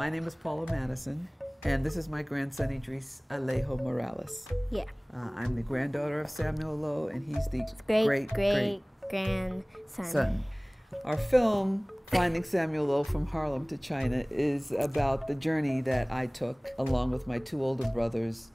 My name is Paula Madison, and this is my grandson Idris Alejo Morales. Yeah. Uh, I'm the granddaughter of Samuel Lowe, and he's the Great, great, great, grandson. son. Our film, Finding Samuel Lowe from Harlem to China, is about the journey that I took along with my two older brothers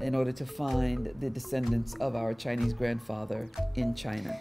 in order to find the descendants of our Chinese grandfather in China.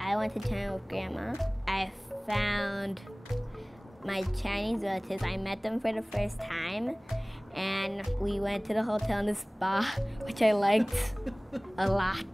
I went to China with grandma. I found my Chinese relatives. I met them for the first time. And we went to the hotel and the spa, which I liked a lot.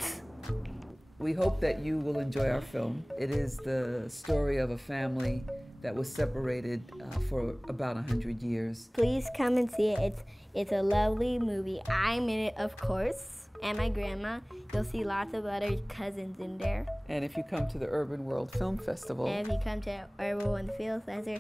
We hope that you will enjoy our film. It is the story of a family that was separated uh, for about 100 years. Please come and see it. It's, it's a lovely movie. I'm in it, of course, and my grandma. You'll see lots of other cousins in there. And if you come to the Urbanworld Film Festival, And if you come to Urban One Field Center,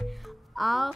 all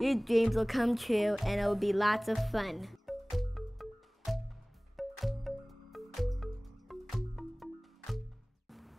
your dreams will come true and it will be lots of fun.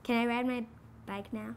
Can I ride my bike now?